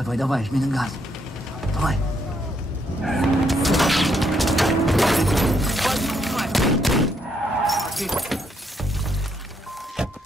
Давай, давай, жми на газ. Давай.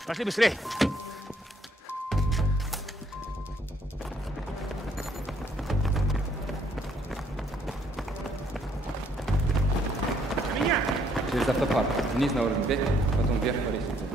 Пошли быстрей! Через автопарк. Вниз на уровень 5, потом вверх по лестнице.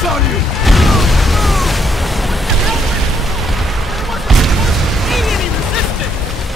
Him get a fix on you!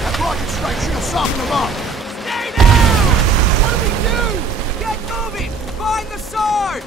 That rocket strike should have softened them up! Stay down! What do we do? Get moving! Find the sword!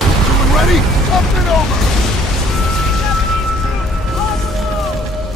Everyone ready? Up and over!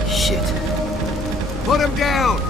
Shit. Put him down!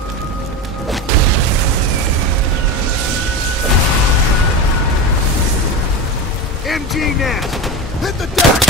MG Nest! The deck!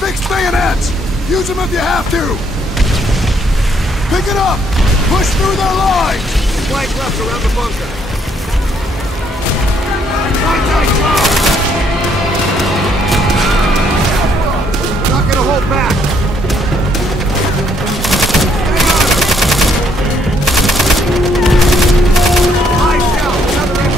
Fix bayonets! Use them if you have to! Pick it up! Push through their lines! Flank left around the bunker. Anti-drone!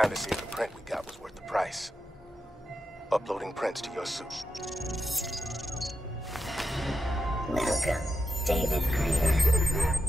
Time to see if the print we got was worth the price. Uploading prints to your suit. Welcome, David Greer.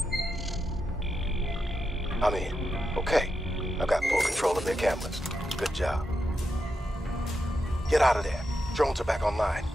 I'm in. Okay. I've got full control of their cameras. Good job. Get out of there. Drones are back online.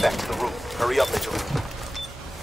Back to the room. Hurry up, Mitchell.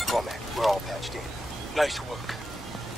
Cormack, We're all patched in. Nice work.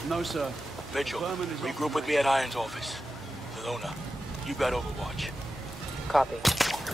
No, sir. Mitchell, Berman is regroup with me at Irons' office. Ilona, you got Overwatch. Copy.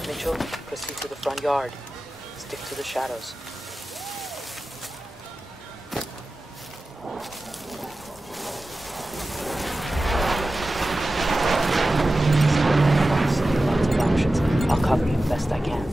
Mitchell, proceed to the front yard. Stick to the shadows. Lots of options. I'll cover him best I can.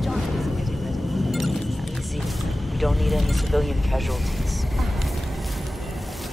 John isn't getting ready. Easy. We don't need any civilian casualties.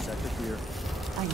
Sector here. I know.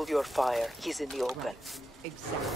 Hold your fire. He's in the open. Exactly.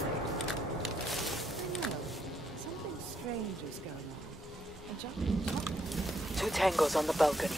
I know. Something strange is going on. John, Two tangos on the balcony.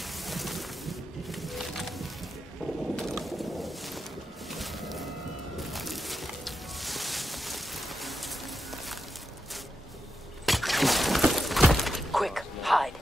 Quick, hide.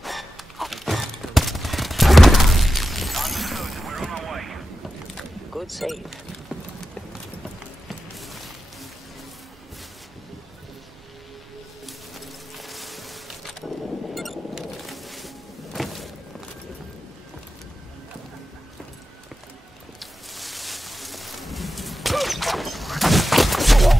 Good save.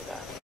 Much further.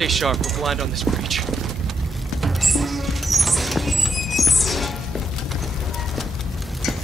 Stay sharp. We're blind on this breach.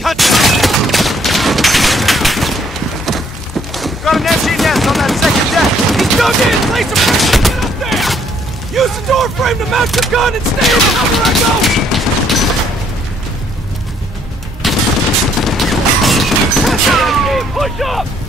Cut! Got an empty nest on that second deck. He's dug in. Place some pressure. Get up there. Use the door frame to mount your gun and stay in cover I go. Push up!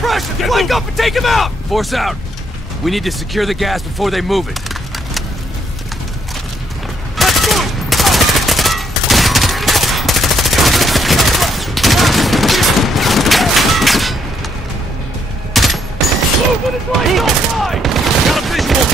Good suppression! Flank up and take him out! Force out. We need to secure the gas before they move it. Let's move! Move with right, don't fly! Got a visual!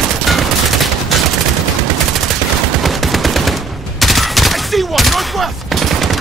I see one, northwest!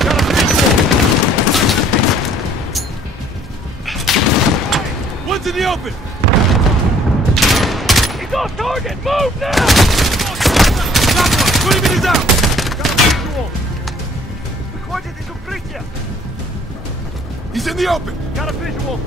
Got a visual! One's in the open. He's off target! Move now! Got one. Twenty minutes out. Got a visual! Выходит из укрытия! He's in the open! Got a visual!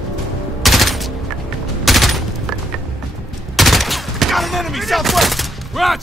Got an enemy southwest! Raj,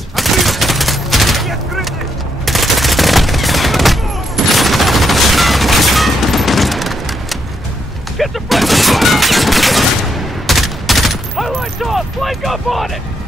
Up on it!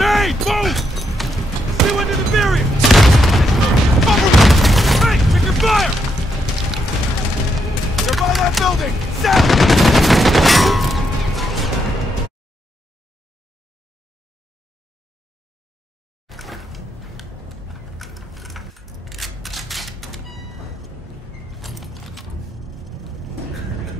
Grenade. Move. Steal into the barrier. Cover me. Hey, check your fire. They're by that building! South!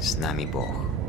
С нами Бог.